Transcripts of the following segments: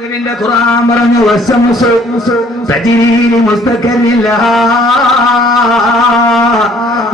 അള്ളാഹുവിന്റെ ഖുർആൻ പറഞ്ഞു വസംസു തജ്രീലി മുസ്തഖല്ലില്ലാ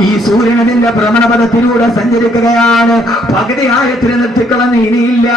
ഈ സൂര്യൻ അതിന്റെ ഭ്രമണപഥത്തിലൂടെ സഞ്ചരിക്കുകയാണ്. പകുതിയായത്തിന് നിർത്തിക്കളന്ന് ഇനിയില്ല.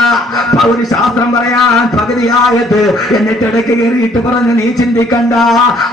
ഒരു ശാസ്ത്രം പറയാൻ പകുതിയായത് എന്നിട്ട് ഇടയ്ക്ക് കയറിയിട്ട് പറഞ്ഞ് നീ ചിന്തിക്കണ്ട.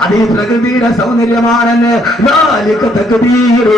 അത് ഈ പ്രകൃതിയുടെ സൗന്ദര്യമാണെന്ന്. നാലിക്ക് തകതീർ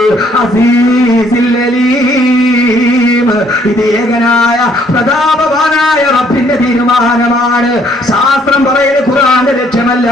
അസീസില്ലലീ ഇത് ഏകനായ പ്രതാപവാനായ റബ്ബിന്റെ തീരുമാനമാണ്. ശാസ്ത്രം പറയൽ ഖുർആന്റെ ലക്ഷ്യമല്ല.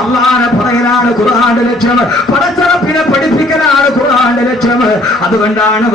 അള്ളാനെ പറയലാണ് ഖുർആന്റെ ലക്ഷ്യം. പടച്ചറപ്പിനെ പഠിപ്പിക്കലാണ് ഖുർആന്റെ ലക്ഷ്യം. അതുകൊണ്ടാണ്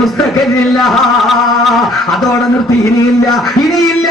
മുസ്തഖലില്ല അതോടെ നിർത്തി ഇനിയില്ല. ഇനിയില്ല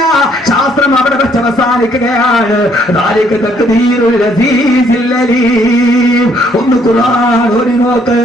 ശാസ്ത്രം അവിടെ വെച്ച് അവസാനിക്കുകയാണ് ذلك تقدير العزيز العليم. ഒന്ന് ഖുർആൻ ഒരു നോക്ക്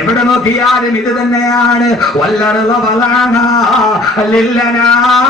എവിടെ നോക്കിയാലും ഇത് തന്നെയാണ് വല്ലറ വളാന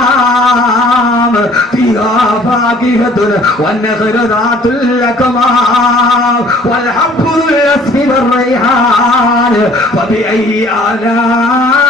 للأنعام فيها فاكهة والنخل ذات الأكمام والحب ذو العصف والريحان فبأي آلاء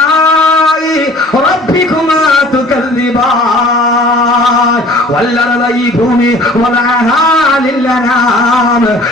ഈ ഭൂമി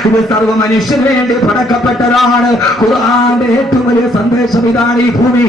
ഇത് സർവ മനുഷ്യന് വേണ്ടി പടക്കപ്പെട്ടതാണ്. ഖുർആന്റെ ഏറ്റവും വലിയ സന്ദേശം ഇതാണ് ഈ ഭൂമി.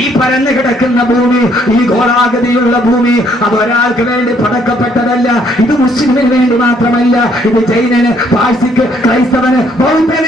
ഈ പരന്നു കിടക്കുന്ന ഭൂമി ഈ ഗോളാകൃതിയുള്ള ഭൂമി അത് ഒരാൾക്ക് വേണ്ടി പടക്കപ്പെട്ടതല്ല. ഇത് മുസ്ലിമിന് വേണ്ടി മാത്രമല്ല. ഇത് ജൈനന് പാഴ്സിക്ക് ക്രൈസ്തവന് ബൗദ്ധന്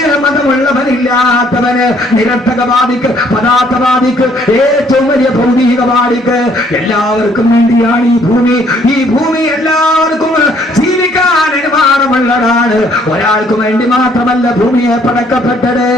മതമുള്ളവനില്ലാത്തവന് നിരർത്ഥകവാദിക്ക് പദാർത്ഥവാദിക്ക് ഏറ്റവും വലിയ ഭൗതികവാദിക്ക് എല്ലാവർക്കും വേണ്ടിയാണ് ഈ ഭൂമി. ഈ ഭൂമി എല്ലാവർക്കും ജീവിക്കാൻ അനുവാദമുള്ളതാണ് ഒരാൾക്ക് വേണ്ടി മാത്രമല്ല ഭൂമിയെ പടക്കപ്പെട്ടത്.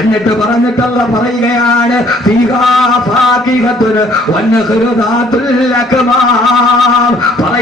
എന്നിട്ട് പറഞ്ഞിട്ടുള്ള പറയുകയാണ്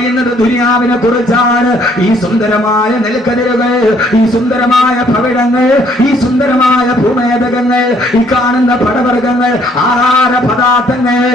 പറയുന്നത് ദുനിയാവിനെ കുറിച്ചാണ്. ഈ സുന്ദരമായ നെൽക്കതിരുകൾ ഈ സുന്ദരമായ ഭവിടങ്ങൾ ഈ സുന്ദരമായ ഭൂമേതകങ്ങൾ ഈ കാണുന്ന പടവർഗങ്ങൾ ആഹാര പദാർത്ഥങ്ങൾ.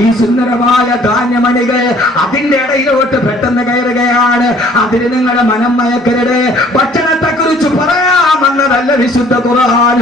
ഈ സുന്ദരമായ ധാന്യമണികൾ അതിന്റെ ഇടയിലോട്ട് പെട്ടെന്ന് കയറുകയാണ്. അതിന് നിങ്ങളുടെ മനം മയക്കരുത്. ഭക്ഷണത്തെ കുറിച്ച് പറയാമെന്നതല്ല വിശുദ്ധ ഖുർആൻ.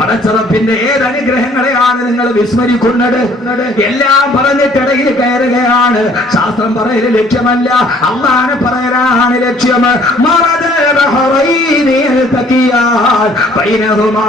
പടച്ചറപ്പിന്റെ ഏതനുഗ്രഹങ്ങളെയാണ് നിങ്ങൾ വിസ്മരിക്കുന്നത്? എല്ലാം പറഞ്ഞിട്ടിടയിൽ കയറുകയാണ്. ശാസ്ത്രം പറയൽ ലക്ഷ്യമല്ല. അള്ളാണ് പറയലാണ് ലക്ഷ്യം. ആ തക്കിയാൽ. പൈനഹുമാ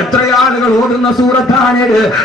എത്രയാളുകൾ ഓടുന്ന സൂറത്താണ്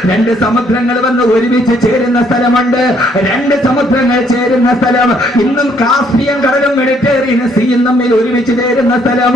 രണ്ട് സമുദ്രങ്ങൾ വന്ന് ഒരുമിച്ച് ചേരുന്ന സ്ഥലമുണ്ട്. രണ്ട് സമുദ്രങ്ങൾ ചേരുന്ന സ്ഥലം. ഇന്നും കാസ്പിയൻ കടലും മെഡിറ്റേറിയൻ സീയും തമ്മിൽ ഒരുമിച്ച് ചേരുന്ന സ്ഥലം.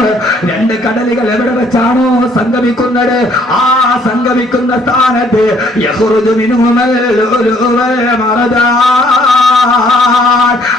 രണ്ട് കടലുകൾ എവിടെ വെച്ചാണോ സംഗമിക്കുന്നത്? ആ സംഗമിക്കുന്ന സ്ഥാനത്ത് യഹുറുദു ഒരു മറദാ.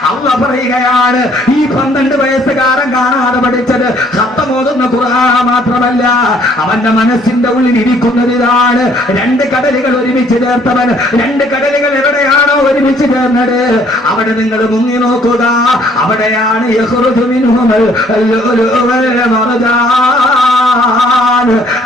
അള്ള പറയുകയാണ് ഈ പന്ത്രണ്ട് വയസ്സുകാരൻ കാണാതെ പഠിച്ചത് സത്തമോതുന്ന ഖുർആൻ മാത്രമല്ല അവന്റെ മനസ്സിന്റെ ഉള്ളിൽ ഇരിക്കുന്നത് ഇതാണ് രണ്ട് കടലുകൾ ഒരുമിച്ച് ചേർത്തവൻ. രണ്ട് കടലുകൾ എവിടെയാണോ ഒരുമിച്ച് ചേർന്നത്? അവിടെ നിങ്ങൾ മുങ്ങി നോക്കുക. അവിടെയാണ്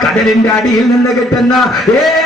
കടലിന്റെ അടിയിൽ നിന്ന് കിട്ടുന്ന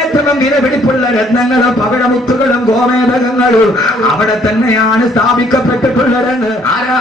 ഏറ്റവും വിലപിടിപ്പുള്ള രത്നങ്ങളും പകടമുത്തുകളും ഗോമേതകങ്ങളും അവിടെ തന്നെയാണ് സ്ഥാപിക്കപ്പെട്ടിട്ടുള്ളതെന്ന് ആരാ?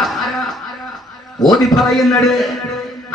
ഓതി പറയുന്നത്.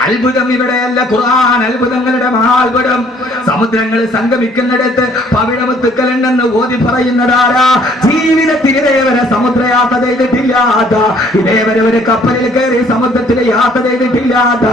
അത്ഭുതം ഇവിടെയല്ല ഖുർആൻ അത്ഭുതങ്ങളുടെ മഹാത്ഭുതം. സമുദ്രങ്ങൾ സംഗമിക്കുന്നിടത്ത് പവിഴമുത്തുക്കലുണ്ടെന്ന് ഓതി പറയുന്നതാരാ? ജീവിതത്തിൽ ഇതേവരെ സമുദ്രയാത്ര ചെയ്തിട്ടില്ലാത്ത ഇതേവരെ ഒരു കപ്പലിൽ കയറി സമുദ്രത്തിൽ യാത്ര ചെയ്തിട്ടില്ലാത്ത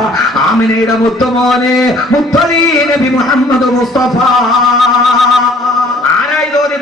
ആമിനയുടെ മുത്തുമോനെ മുത്തലീ നബി മുഹമ്മദ് മുസ്തഫ.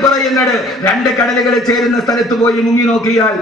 പറയുന്നത് രണ്ട് കടലുകൾ ചേരുന്ന സ്ഥലത്ത് പോയി മുങ്ങി നോക്കിയാൽ.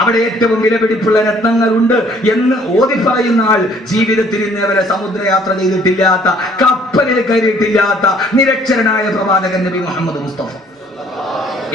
അവിടെ ഏറ്റവും വിലപിടിപ്പുള്ള രത്നങ്ങൾ ഉണ്ട് എന്ന് ഓതി പറയുന്ന ആൾ ജീവിതത്തിൽ ഇന്നേവരെ സമുദ്രയാത്ര ചെയ്തിട്ടില്ലാത്ത കപ്പലിൽ കയറിയിട്ടില്ലാത്ത നിരക്ഷരനായ പ്രവാചകൻ നബി മുഹമ്മദ് മുസ്തഫ.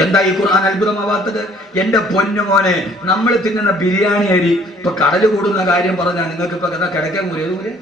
എന്താ ഈ ഖുർആൻ അത്ഭുതമാവാത്തത്? എന്റെ പൊന്നുമോനെ നമ്മൾ തിന്നുന്ന ബിരിയാണി അരി ഇപ്പൊ കടൽ കൂടുന്ന കാര്യം പറഞ്ഞാൽ നിങ്ങൾക്ക് ഇപ്പൊ കിടക്കൻ കിടക്കാൻ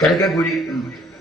കിടക്കൻ കുഴി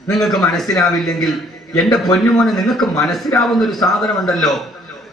നിങ്ങൾക്ക് മനസ്സിലാവില്ലെങ്കിൽ എന്റെ പൊന്നുമോനെ നിങ്ങൾക്ക് മനസ്സിലാവുന്ന ഒരു സാധനമുണ്ടല്ലോ.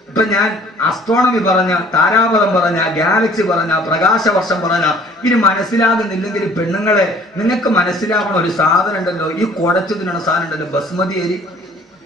ഇപ്പൊ ഞാൻ അസ്ട്രോണമി പറഞ്ഞ താരാപഥം പറഞ്ഞ ഗാലക്സി പറഞ്ഞ പ്രകാശവർഷം പറഞ്ഞ ഇനി മനസ്സിലാകുന്നില്ലെങ്കിൽ പെണ്ണുങ്ങളെ നിങ്ങൾക്ക് മനസ്സിലാവുന്ന ഒരു സാധനം ഉണ്ടല്ലോ ഈ കുടച്ചതിനുള്ള സാധനം ഉണ്ടല്ലോ ബസ്മതി അരി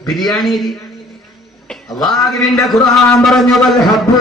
ബിരിയാണി അരി അള്ളാഹുവിന്റെ ഖുർആൻ പറഞ്ഞു വൽ ഹബ്ബു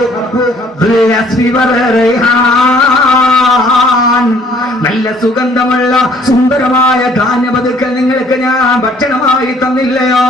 നല്ല സുഗന്ധമുള്ള സുന്ദരമായ ധാന്യപതുക്കൾ നിങ്ങൾക്ക് ഞാൻ ഭക്ഷണമായി തന്നില്ലയോ?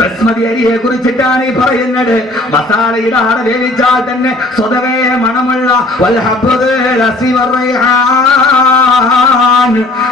ബസ്മതി അരിയെ കുറിച്ചിട്ടാണ് ഈ പറയുന്നത്. മസാലയുടെ ആട വേവിച്ചാൽ തന്നെ സ്വതവേ മണമുള്ള വൽ ഹബ്ബു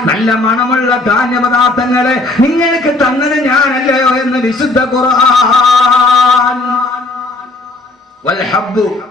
നല്ല മണമുള്ള ധാന്യപദാർത്ഥങ്ങളെ നിങ്ങൾക്ക് തന്നത് ഞാനല്ലയോ എന്ന് വിശുദ്ധ ഖുർആൻ.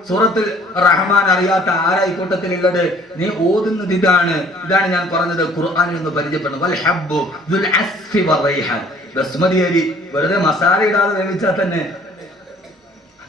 സൂറത്തുൽ റഹ്മാൻ അറിയാത്ത ആരാ ഇക്കൂട്ടത്തിലുള്ളത് കൂട്ടത്തിലുള്ളത്? നീ ഓതുന്നത് ഇതാണ് ഇതാണ് ഞാൻ പറഞ്ഞത് ഖുർആാനിൽ നിന്ന് പരിചയപ്പെടുന്നു വൽഹബ്ബു ദുൽ അസ്ഫി വറൈഹാൻ ബസ്മതി അരി വെറുതെ മസാല ഇടാതെ വേവിച്ചാൽ തന്നെ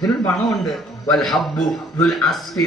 അതിനൊരു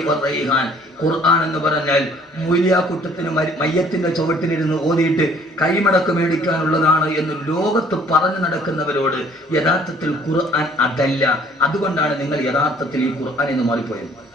വറൈഹാൻ ഖുർആൻ എന്ന് പറഞ്ഞാൽ മൂല്യാക്കുട്ടത്തിന് മയ്യത്തിന്റെ ചുവട്ടിലിരുന്ന് ഓതിയിട്ട് കൈമടക്ക് മേടിക്കാനുള്ളതാണ് എന്ന് ലോകത്ത് പറഞ്ഞു നടക്കുന്നവരോട് യഥാർത്ഥത്തിൽ ഖുർആൻ അതല്ല. അതുകൊണ്ടാണ് നിങ്ങൾ യഥാർത്ഥത്തിൽ ഈ ഖുർആൻ എന്ന് മാറിപ്പോയത്.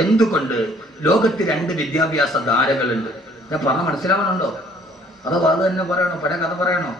എന്തുകൊണ്ട്? ലോകത്ത് രണ്ട് വിദ്യാഭ്യാസ ധാരകളുണ്ട്. ഞാൻ പറഞ്ഞ മനസ്സിലാവണുണ്ടോ അതോ അത് തന്നെ പറയണോ? പഴയ കഥ പറയണോ?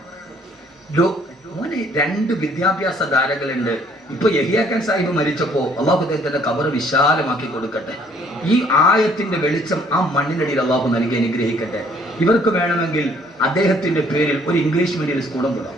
ലോ രണ്ട് വിദ്യാഭ്യാസ ധാരകളുണ്ട്. ഇപ്പൊ യഹിയാക്കൻ സാഹിബ് മരിച്ചപ്പോ അള്ളാഹു അദ്ദേഹത്തിന്റെ കബർ വിശാലമാക്കി കൊടുക്കട്ടെ. ഈ ആയത്തിന്റെ വെളിച്ചം ആ മണ്ണിനടിയിൽ അള്ളാഹു നൽകി അനുഗ്രഹിക്കട്ടെ. ഇവർക്ക് വേണമെങ്കിൽ അദ്ദേഹത്തിന്റെ പേരിൽ ഒരു ഇംഗ്ലീഷ് മീഡിയം സ്കൂളും വിടാം.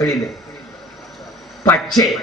കഴിയില്ലേ പക്ഷേ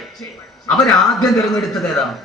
അവരാദ്യം തിരഞ്ഞെടുത്തത് ഏതാണ്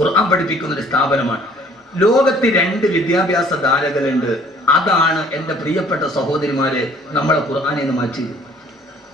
ഖുർആൻ പഠിപ്പിക്കുന്ന ഒരു സ്ഥാപനമാണ്. ലോകത്ത് രണ്ട് വിദ്യാഭ്യാസ ധാരകളുണ്ട്. അതാണ് എന്റെ പ്രിയപ്പെട്ട സഹോദരിമാരെ നമ്മളെ ഖുർആാനെന്ന് നിന്ന് മാറ്റിയത്.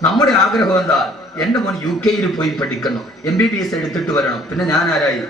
നമ്മുടെ ആഗ്രഹം എന്താ? എന്റെ മോൻ യു കെയിൽ പോയി പഠിക്കണം. എം ബി ബി എസ് എടുത്തിട്ട് വരണം. പിന്നെ ഞാൻ ആരായി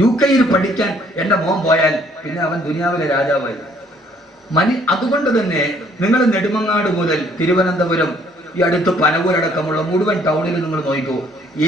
യു കെയിൽ പഠിക്കാൻ എന്റെ മോൻ പോയാൽ പിന്നെ അവൻ ദുനിയാവിലെ രാജാവായി. മനി അതുകൊണ്ട് തന്നെ നിങ്ങൾ നെടുമങ്ങാട് മുതൽ തിരുവനന്തപുരം ഈ അടുത്ത് പനവൂരടക്കമുള്ള മുഴുവൻ ടൗണിൽ നിങ്ങൾ നോക്കിക്കോ.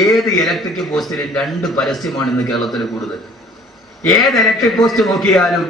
ഏത് ഇലക്ട്രിക് പോസ്റ്റിലും രണ്ട് പരസ്യമാണ് ഇന്ന് കേരളത്തിൽ കൂടുതൽ. ഏത് ഇലക്ട്രിക് പോസ്റ്റ് നോക്കിയാലും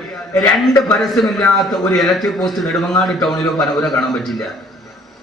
രണ്ട് പരസ്യമില്ലാത്ത ഒരു ഇലക്ട്രിക് പോസ്റ്റ് നെടുമങ്ങാട് ടൗണിലോ പനവൂരോ കാണാൻ പറ്റില്ല.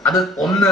അത് ഒന്ന്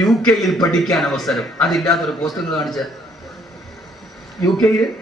യു കെയിൽ പഠിക്കാൻ അവസരം. അതില്ലാത്തൊരു പോസ്റ്റ് നിങ്ങൾ കാണിച്ച. യു കെയിൽ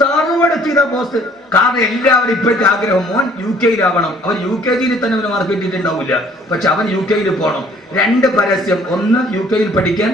സർവടെ ചെയ്ത പോസ്റ്റ് കാരണം എല്ലാവരും ഇപ്പോഴത്തെ ആഗ്രഹം മോൻ യു കെയിലാവണം അവൻ യു കെ ജിയിൽ തന്നെ അവന് മാർക്ക് കിട്ടിയിട്ടുണ്ടാവില്ല. പക്ഷെ അവൻ യു കെയിൽ പോകണം രണ്ട് പരസ്യം. ഒന്ന് യു കെയിൽ പഠിക്കാൻ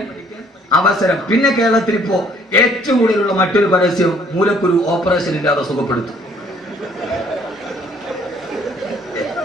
അവസരം. പിന്നെ കേരളത്തിൽ ഇപ്പോ ഏറ്റവും കൂടുതലുള്ള മറ്റൊരു പരസ്യം മൂലക്കുരു ഓപ്പറേഷൻ ഇല്ലാതെ സുഖപ്പെടുത്തും.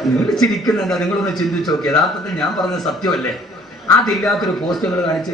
നിങ്ങൾ ചിരിക്കുന്നുണ്ടോ നിങ്ങളൊന്ന് ചിന്തിച്ചു നോക്കി. യഥാർത്ഥത്തിൽ ഞാൻ പറഞ്ഞ സത്യമല്ലേ? അതില്ലാത്തൊരു പോസ്റ്റുകൾ കാണിച്ചു.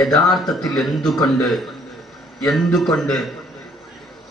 യഥാർത്ഥത്തിൽ എന്തുകൊണ്ട്? എന്തുകൊണ്ട്?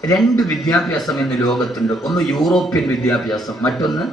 രണ്ട് വിദ്യാഭ്യാസം ഇന്ന് ലോകത്തുണ്ട്. ഒന്ന് യൂറോപ്യൻ വിദ്യാഭ്യാസം മറ്റൊന്ന്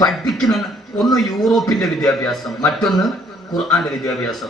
പഠിക്കുന്ന ഒന്ന് യൂറോപ്പിന്റെ വിദ്യാഭ്യാസം മറ്റൊന്ന് ഖുർആന്റെ വിദ്യാഭ്യാസം.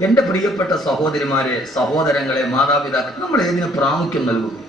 എന്റെ പ്രിയപ്പെട്ട സഹോദരിമാരെ സഹോദരങ്ങളെ മാതാപിതാക്കൾ നമ്മൾ ഏതിന് പ്രാമുഖ്യം നൽകുന്നു.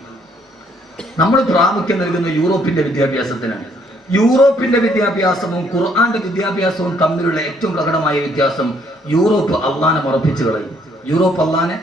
നമ്മൾ പ്രാമുഖ്യം നൽകുന്ന യൂറോപ്പിന്റെ വിദ്യാഭ്യാസത്തിനാണ് യൂറോപ്പിന്റെ വിദ്യാഭ്യാസവും ഖുർആന്റെ വിദ്യാഭ്യാസവും തമ്മിലുള്ള ഏറ്റവും പ്രകടമായ വ്യത്യാസം യൂറോപ്പ് അള്ളാനെ ഉറപ്പിച്ചു കളയും. യൂറോപ്പ് അള്ളാനെ?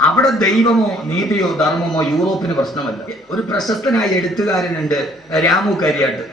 അവിടെ ദൈവമോ നീതിയോ ധർമ്മമോ യൂറോപ്പിന് പ്രശ്നമല്ല. ഒരു പ്രശസ്തനായ എഴുത്തുകാരനുണ്ട് രാമു കരിയാട്ട്.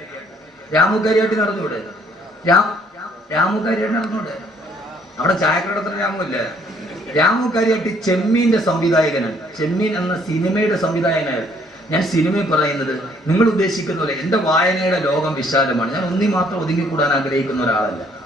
രാമു കരിയാട്ട് നടന്നൂടെ രാം രാമു കരിയാട്ട് നടന്നൂടെ അവിടെ ചായക്കടത്തിന് രാമു അല്ലേ? രാമു കരിയാട്ടി ചെമ്മീന്റെ സംവിധായകനാണ്. ചെമ്മീൻ എന്ന സിനിമയുടെ സംവിധായകനാണ്. ഞാൻ സിനിമയിൽ പറയുന്നത് നിങ്ങൾ ഉദ്ദേശിക്കുന്ന പോലെ എന്റെ വായനയുടെ ലോകം വിശാലമാണ്. ഞാൻ ഒന്നി മാത്രം ഒതുങ്ങിക്കൂടാൻ ആഗ്രഹിക്കുന്ന ഒരാളല്ല.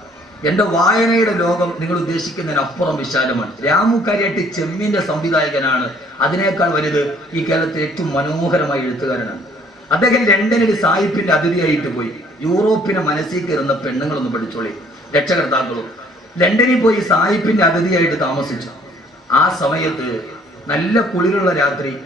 എന്റെ വായനയുടെ ലോകം നിങ്ങൾ ഉദ്ദേശിക്കുന്നതിനപ്പുറം വിശാലമാണ്. രാമു കരിയട്ടി ചെമ്മിന്റെ സംവിധായകനാണ്. അതിനേക്കാൾ വലുത് ഈ കേരളത്തിലെ ഏറ്റവും മനോഹരമായ എഴുത്തുകാരനാണ്. അദ്ദേഹം ലണ്ടനിൽ സായിപ്പിന്റെ അതിഥിയായിട്ട് പോയി. യൂറോപ്പിനെ മനസ്സിൽ കയറുന്ന പെണ്ണുങ്ങളൊന്ന് പഠിച്ചോളി. രക്ഷകർത്താക്കളും. ലണ്ടനിൽ പോയി സായിപ്പിന്റെ അതിഥിയായിട്ട് താമസിച്ചു. ആ സമയത്ത് നല്ല കുളിരുള്ള രാത്രി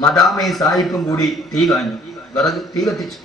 മദാമയും സായിപ്പും കൂടി തീ കാഞ്ഞു. വിറക് തീ കത്തിച്ചു.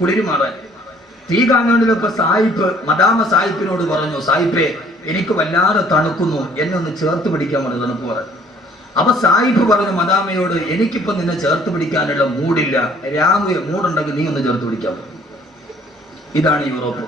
കുളിരുമാറാൻ തീ കാഞ്ഞോണ്ടിലൊക്കെ സായിപ്പ് മദാമ സായിപ്പിനോട് പറഞ്ഞു സായിപ്പേ എനിക്ക് വല്ലാതെ തണുക്കുന്നു. എന്നെ ഒന്ന് ചേർത്ത് പിടിക്കാൻ പറഞ്ഞു തണുപ്പ് പറഞ്ഞു. അപ്പൊ സായിപ്പ് പറഞ്ഞു മദാമയോട് എനിക്കിപ്പോ നിന്നെ ചേർത്ത് പിടിക്കാനുള്ള മൂടില്ല. രാമു മൂടുണ്ടെങ്കിൽ നീ ഒന്ന് ചേർത്ത് പിടിക്കാൻ ഇതാണ് യൂറോപ്പ്.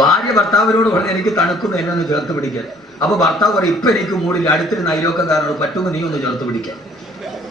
ഭാര്യ ഭർത്താവിനോട് പറഞ്ഞു എനിക്ക് തണുക്കുന്നു എന്നെ ഒന്ന് ചേർത്ത് പിടിക്കാൻ. അപ്പൊ ഭർത്താവ് പറയും ഇപ്പൊ എനിക്ക് മൂടില്ല. അടുത്തിരുന്ന അയലോക്കക്കാരനോട് പറ്റുമ്പോൾ നീ ഒന്ന് ചേർത്ത് പിടിക്കാൻ.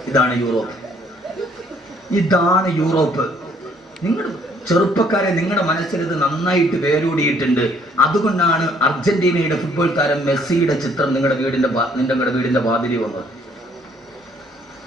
ഇതാണ് യൂറോപ്പ്. ഇതാണ് യൂറോപ്പ്. നിങ്ങൾ ചെറുപ്പക്കാരെ നിങ്ങളുടെ മനസ്സിൽ ഇത് നന്നായിട്ട് വേരൂടിയിട്ടുണ്ട്. അതുകൊണ്ടാണ് അർജന്റീനയുടെ ഫുട്ബോൾ താരം മെസ്സിയുടെ ചിത്രം നിങ്ങളുടെ വീടിന്റെ നിങ്ങളുടെ വീടിന്റെ വാതിരി വന്നത്.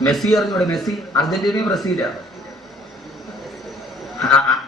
മെസ്സി അറിഞ്ഞൂടെ? മെസ്സി അർജന്റീനയും ബ്രസീലാ?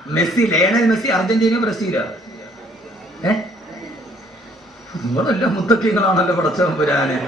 മെസ്സി ലയണൽ മെസ്സി അർജന്റീനയും ബ്രസീലാ? ഏ? നിങ്ങളെല്ലാം മുത്തക്കിങ്ങളാണല്ലോ പടച്ചവൻ പുരാന്.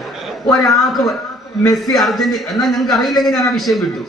ഒരാൾക്ക് മെസ്സി അർജന്റീന എന്നാ ഞങ്ങൾക്ക് അറിയില്ലെങ്കിൽ ഞാൻ ആ വിഷയം വിട്ടു.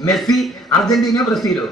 മെസ്സി അർജന്റീന ബ്രസീലോ?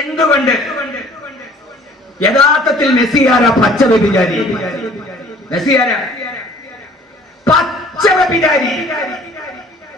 എന്തുകൊണ്ട്? യഥാർത്ഥത്തിൽ മെസ്സി ആരാ പച്ച വ്യഭിചാരി മെസ്സി ആരാ? പച്ച വ്യഭിചാരി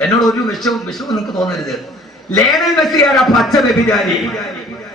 എന്നോട് ഒരു വിഷവും വിഷവും നിങ്ങൾക്ക് തോന്നരുത്. ലേണൽ മെസ്സി ആരാ പച്ച വ്യഭിചാരി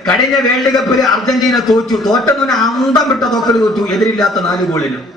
കഴിഞ്ഞ വേൾഡ് കപ്പിൽ അർജന്റീന തോറ്റു. തോറ്റെന്ന് അന്തം വിട്ട തോക്കൽ തോറ്റു. എതിരില്ലാത്ത നാല് ഗോളിനും.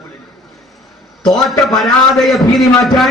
തോറ്റ പരാജയ ഭീതി മാറ്റാൻ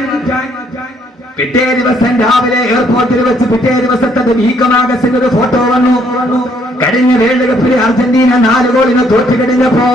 പിറ്റേ ദിവസം രാവിലെ എയർപോർട്ടിൽ വെച്ച് പിറ്റേ ദിവസത്തെ വീക്കമാകസിന്റെ ഒരു ഫോട്ടോ വന്നു. കഴിഞ്ഞ വേൾഡ് കപ്പിൽ അർജന്റീന നാല് ഗോളിന് തോറ്റു കഴിഞ്ഞപ്പോ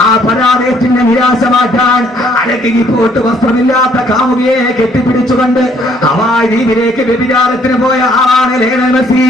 ആ പരാജയത്തിന്റെ നിരാശ മാറ്റാൻ അലക്കി പോട്ട് വസ്ത്രമില്ലാത്ത കാമുകിയെ കെട്ടിപ്പിടിച്ചുകൊണ്ട് ഹവായ് ദ്വീപിലേക്ക് വ്യഭിചാരത്തിന് പോയ ആളാണ് ലേണൽ മെസ്സി.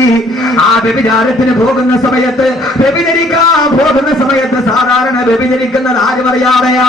ആ വ്യഭിചാരത്തിന് പോകുന്ന സമയത്ത് വ്യഭിചരിക്കാൻ പോകുന്ന സമയത്ത് സാധാരണ വ്യഭിചരിക്കുന്നത് ആരും അറിയാതെയാ.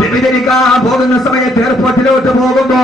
വ്യഭിചരിക്കാൻ പോകുന്ന സമയത്ത് എയർപോർട്ടിലോട്ട് പോകുമ്പോ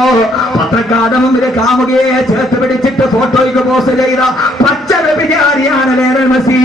പത്രക്കാരുടെ മുമ്പിൽ കാമുകയെ ചേർത്ത് പിടിച്ചിട്ട് ഫോട്ടോയ്ക്ക് പോസ്റ്റ് ചെയ്ത പച്ച വ്യഭിചാരിയാണ് ലേണൽ മെസ്സി.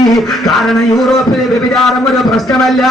കാരണം യൂറോപ്പിലെ വ്യഭിചാരം ഒരു പ്രശ്നമല്ല.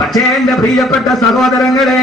പക്ഷേ എന്റെ പ്രിയപ്പെട്ട സഹോദരങ്ങളെ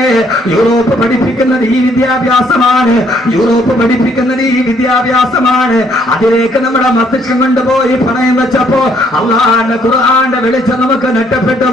യൂറോപ്പ് പഠിപ്പിക്കുന്നത് ഈ വിദ്യാഭ്യാസമാണ്. യൂറോപ്പ് പഠിപ്പിക്കുന്നത് ഈ വിദ്യാഭ്യാസമാണ്. അതിലേക്ക് നമ്മുടെ മസ്തിഷ്കം കൊണ്ടുപോയി പണയം വെച്ചപ്പോ അള്ളാന്റെ ഖുർആന്റെ വെളിച്ചം നമുക്ക് നഷ്ടപ്പെട്ടു.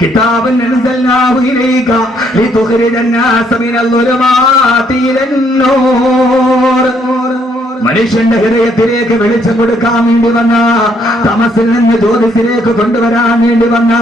കിതാബുൻ അൻസൽനാഹു ഇലൈക ലിതുഖ്രിജ മിനൽ ളുലുമാതി ഇലൻ നൂർ മനുഷ്യന്റെ ഹൃദയത്തിലേക്ക് വെളിച്ചം കൊടുക്കാൻ വേണ്ടി വന്ന തമസിൽ നിന്ന് ജ്യോതിസിലേക്ക് കൊണ്ടുവരാൻ വേണ്ടി വന്ന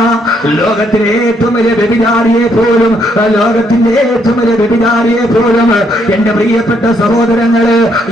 ലോകത്തിലെ ഏറ്റവും വലിയ വ്യഭിചാരിയെ പോലും ലോകത്തിന്റെ ഏറ്റവും വലിയ വ്യഭിചാരിയെ പോലും എന്റെ പ്രിയപ്പെട്ട സഹോദരങ്ങൾ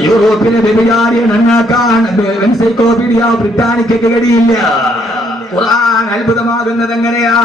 യൂറോപ്പിലെ വ്യഭിചാരിയെ നന്നാക്കാൻ എൻസൈക്ലോപീഡിയ ബ്രിട്ടാനിക്ക് കഴിയില്ല. ഖുർആൻ അത്ഭുതമാകുന്നത് എങ്ങനെയാ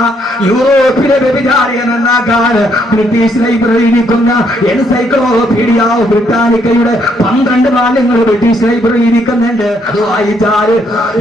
യൂറോപ്പിലെ വ്യഭിചാരിയെ നന്നാക്കാൻ ബ്രിട്ടീഷ് ലൈബ്രറി ഇരിക്കുന്ന എൻസൈക്ലോപീഡിയ ബ്രിട്ടാനിക്കയുടെ പന്ത്രണ്ട് ബാല്യങ്ങൾ ബ്രിട്ടീഷ് ലൈബ്രറി ഇരിക്കുന്നുണ്ട് അത് വായിച്ചാൽ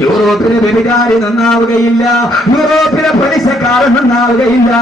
യൂറോപ്പിലെ വ്യഭിചാരി നന്നാവുകയില്ല. യൂറോപ്പിലെ പലിശക്കാരൻ നന്നാവുകയില്ല.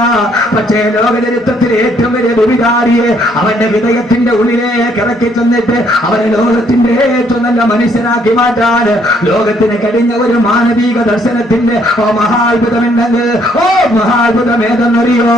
പക്ഷേ ലോകചരിത്രത്തിൽ ഏറ്റവും വലിയ വ്യഭിചാരിയെ അവന്റെ ഹൃദയത്തിന്റെ ഉള്ളിലേക്ക് ഇറക്കി ചെന്നിട്ട് അവനെ ലോകത്തിന്റെ ഏറ്റവും നല്ല മനുഷ്യനാക്കി മാറ്റാൻ ലോകത്തിന് കഴിഞ്ഞ ഒരു മാനവിക ദർശനത്തിന്റെ ഓ മഹാത്ഭുതമുണ്ടെങ്കിൽ ഓ മഹാത്ഭുതം ഏതെന്നറിയോ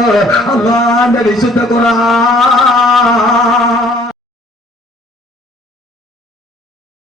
അള്ളാന്റെ വിശുദ്ധ ഖുർആൻ